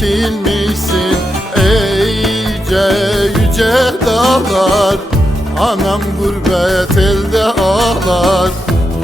dikilmişsin Ey yüce yüce dağlar. Anam gurbet elde ağlar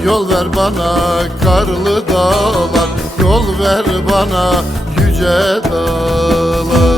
Yol ver bana karlı dağlar. Yol ver bana yüce dağlar.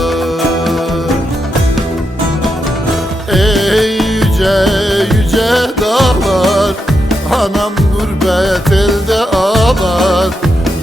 Ey yüce yüce dağlar Anam gurbet elde ağlar.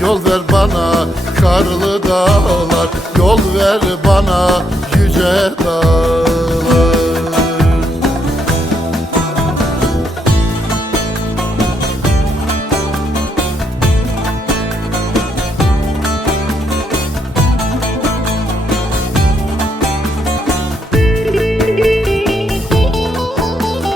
Yol ver bana karlı dağlar. Yol ver bana yüce dağlar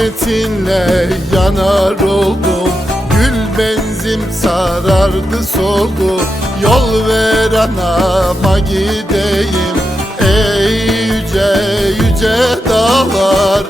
Hasretinle yanar oldum Gül benzim sarardı soldu. Yol ver anama gideyim. Ey yüce yüce dağlar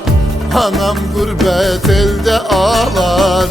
Anam gurbet elde ağlar.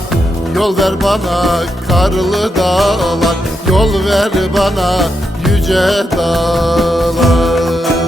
Yol ver bana karlı dağlar Yol ver bana yüce dağlar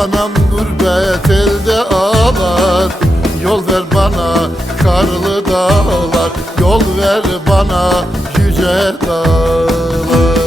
Anam gurbet elde ağlar. Yol ver bana karlı dağlar. Yol ver bana yüce dağlar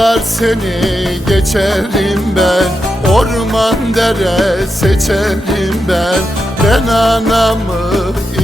Dağlar seni geçerim ben. Orman dere seçerim ben. Ben anamı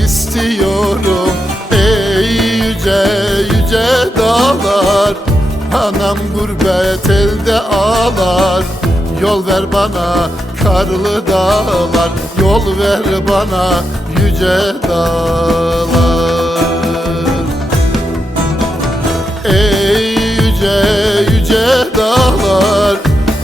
istiyorum. Ey yüce yüce dağlar. Anam gurbet elde ağlar. Yol ver bana karlı dağlar. Yol ver bana yüce dağlar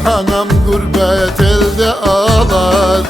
Anam gurbet elde ağlar.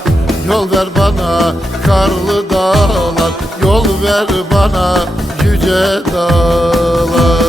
Yol ver bana karlı dağlar. Yol ver bana yüce dağlar